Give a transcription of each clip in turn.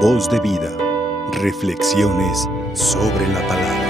Voz de vida. Reflexiones sobre la palabra.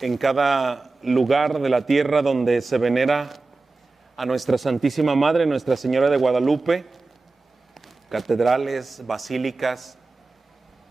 En cada lugar de la tierra donde se venera a nuestra Santísima Madre, Nuestra Señora de Guadalupe, catedrales, basílicas,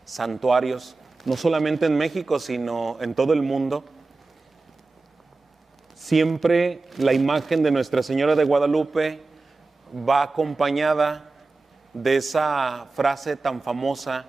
santuarios, no solamente en México, sino en todo el mundo, siempre la imagen de Nuestra Señora de Guadalupe va acompañada de esa frase tan famosa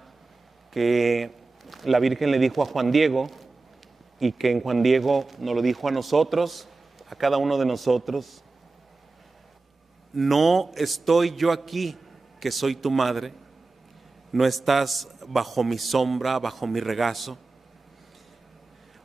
que la Virgen le dijo a Juan Diego y que en Juan Diego nos lo dijo a nosotros, a cada uno de nosotros. No estoy yo aquí, que soy tu madre, no estás bajo mi sombra, bajo mi regazo.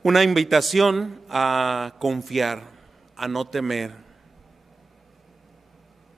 Una invitación a confiar, a no temer.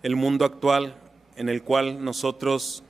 El mundo actual en el cual nosotros,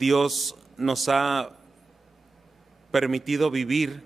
Dios nos ha permitido vivir,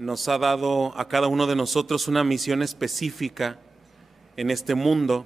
nos ha dado a cada uno de nosotros una misión específica en este mundo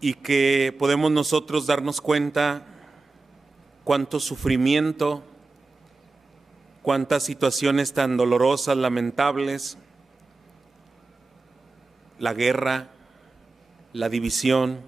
y que podemos nosotros darnos cuenta cuánto sufrimiento, cuántas situaciones tan dolorosas, lamentables, la guerra, la división,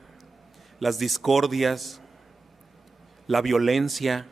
las discordias, la violencia,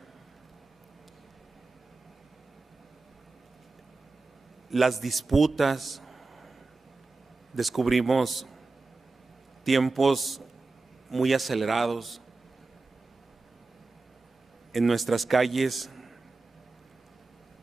las disputas, descubrimos tiempos muy acelerados en nuestras calles,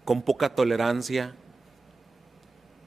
con poca tolerancia,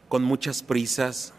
con muchas prisas,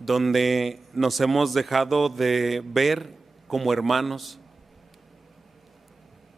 donde nos hemos dejado de ver como hermanos.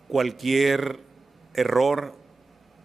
Cualquier error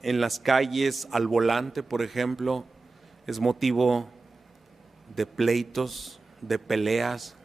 en las calles, al volante, por ejemplo, es motivo de pleitos, de peleas.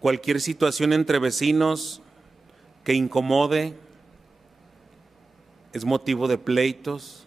Cualquier situación entre vecinos que incomode es motivo de pleitos,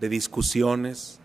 de discusiones.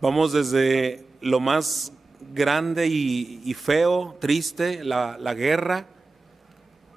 Vamos desde lo más grande y, feo, triste, la, la guerra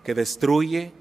que destruye,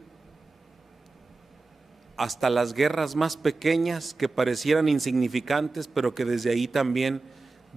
hasta las guerras más pequeñas que parecieran insignificantes, pero que desde ahí también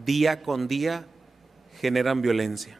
día con día generan violencia.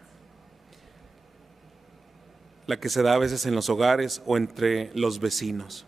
La que se da a veces en los hogares o entre los vecinos.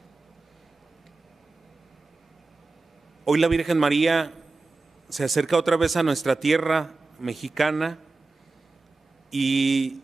Hoy la Virgen María se acerca otra vez a nuestra tierra mexicana y,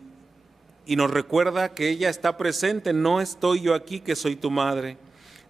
y, nos recuerda que ella está presente, no estoy yo aquí que soy tu madre.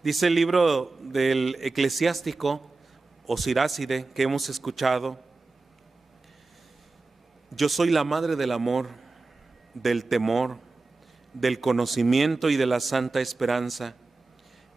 Dice el libro del eclesiástico o que hemos escuchado, yo soy la madre del amor, del temor, del conocimiento y de la santa esperanza.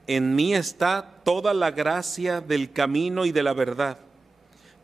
En mí está toda la gracia del camino y de la verdad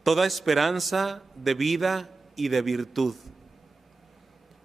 toda esperanza de vida y de virtud.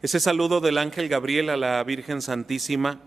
Ese saludo del ángel Gabriel a la Virgen Santísima,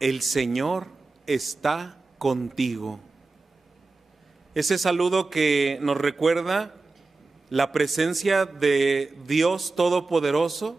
el Señor está contigo. Ese saludo que nos recuerda la presencia de Dios Todopoderoso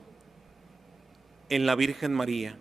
en la Virgen María,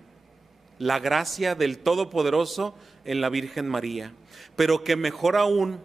la gracia del Todopoderoso en la Virgen María, pero que mejor aún,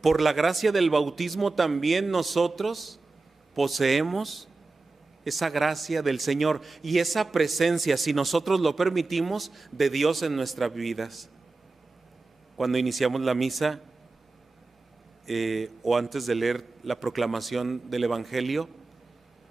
por la gracia del bautismo también nosotros poseemos esa gracia del Señor y esa presencia, si nosotros lo permitimos, de Dios en nuestras vidas. Cuando iniciamos la misa eh, o antes de leer la proclamación del Evangelio,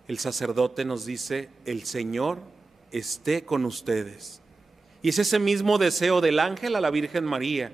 el sacerdote nos dice, el Señor esté con ustedes. Y es ese mismo deseo del ángel a la Virgen María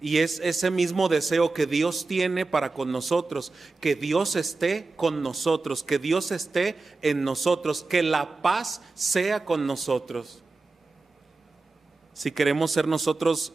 y es ese mismo deseo que Dios tiene para con nosotros, que Dios esté con nosotros, que Dios esté en nosotros, que la paz sea con nosotros. Si queremos ser nosotros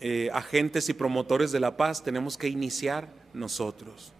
eh, agentes y promotores de la paz, tenemos que iniciar nosotros.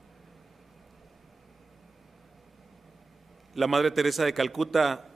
La Madre Teresa de Calcuta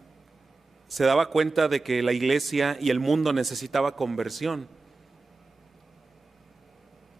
se daba cuenta de que la iglesia y el mundo necesitaba conversión.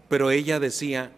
Pero ella decía,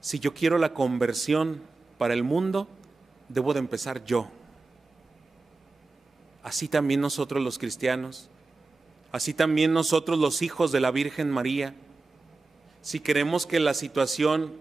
si yo quiero la conversión para el mundo, debo de empezar yo. Así también nosotros los cristianos, así también nosotros los hijos de la Virgen María, si queremos que la situación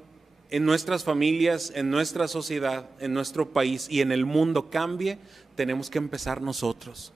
en nuestras familias, en nuestra sociedad, en nuestro país y en el mundo cambie, tenemos que empezar nosotros.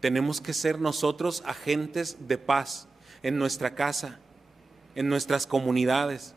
Tenemos que ser nosotros agentes de paz en nuestra casa, en nuestras comunidades.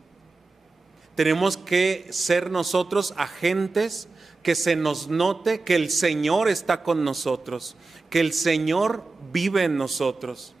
Tenemos que ser nosotros agentes que se nos note que el Señor está con nosotros, que el Señor vive en nosotros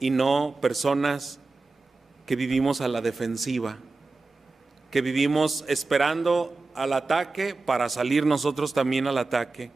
y no personas que vivimos a la defensiva, que vivimos esperando al ataque para salir nosotros también al ataque.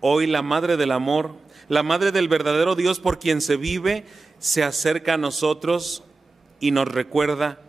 Hoy la Madre del Amor, la Madre del verdadero Dios por quien se vive, se acerca a nosotros y nos recuerda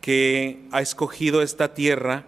que ha escogido esta tierra,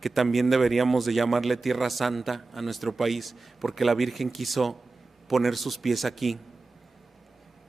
que también deberíamos de llamarle Tierra Santa a nuestro país, porque la Virgen quiso poner sus pies aquí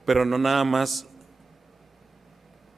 pero no nada más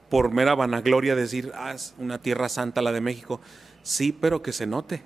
por mera vanagloria decir, ah, es una tierra santa la de México. Sí, pero que se note,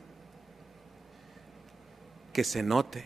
que se note.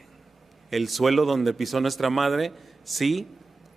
El suelo donde pisó nuestra madre, sí,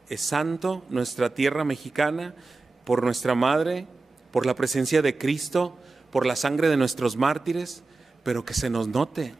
es santo, nuestra tierra mexicana, por nuestra madre, por la presencia de Cristo, por la sangre de nuestros mártires, pero que se nos note,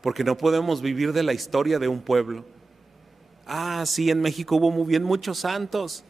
porque no podemos vivir de la historia de un pueblo Ah, sí, en México hubo muy bien muchos santos,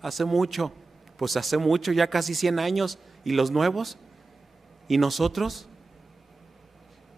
hace mucho, pues hace mucho, ya casi 100 años, ¿y los nuevos? ¿Y nosotros?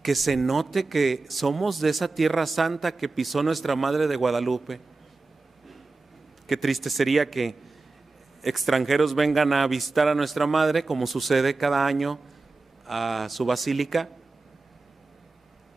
Que se note que somos de esa tierra santa que pisó nuestra Madre de Guadalupe. Qué triste sería que extranjeros vengan a visitar a nuestra Madre, como sucede cada año a su basílica,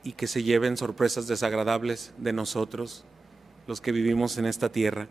y que se lleven sorpresas desagradables de nosotros los que vivimos en esta tierra.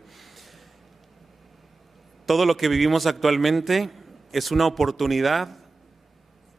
Todo lo que vivimos actualmente es una oportunidad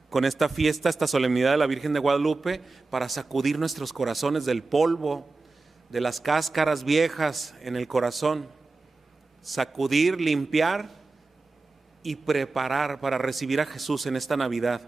con esta fiesta, esta solemnidad de la Virgen de Guadalupe, para sacudir nuestros corazones del polvo, de las cáscaras viejas en el corazón, sacudir, limpiar y preparar para recibir a Jesús en esta Navidad.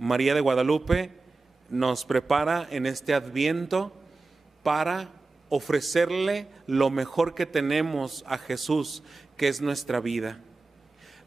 María de Guadalupe nos prepara en este adviento para ofrecerle lo mejor que tenemos a Jesús, que es nuestra vida.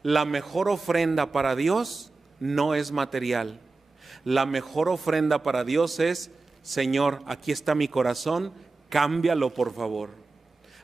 La mejor ofrenda para Dios no es material. La mejor ofrenda para Dios es, Señor, aquí está mi corazón, cámbialo por favor.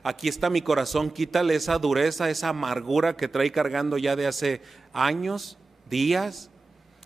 Aquí está mi corazón, quítale esa dureza, esa amargura que trae cargando ya de hace años, días.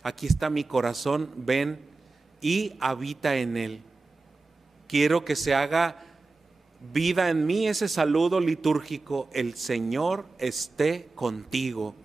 Aquí está mi corazón, ven y habita en él. Quiero que se haga vida en mí ese saludo litúrgico, el Señor esté contigo,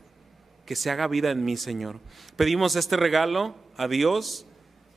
que se haga vida en mí, Señor. Pedimos este regalo a Dios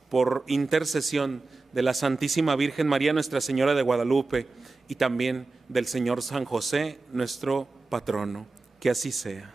por intercesión de la Santísima Virgen María, Nuestra Señora de Guadalupe, y también del Señor San José, nuestro patrono. Que así sea.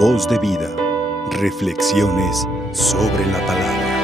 Voz de vida. Reflexiones sobre la palabra.